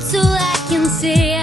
that's all I can see.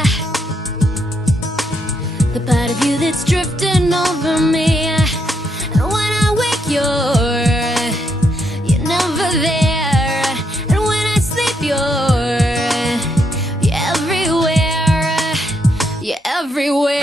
The part of you that's drifting over me. And when I wake you're, you're never there. And when I sleep you're, you're everywhere. You're everywhere.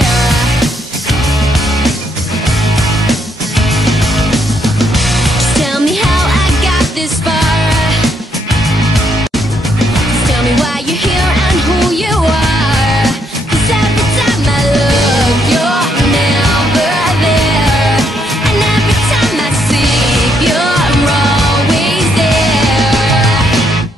Just tell me how I got this far.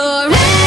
you're ready.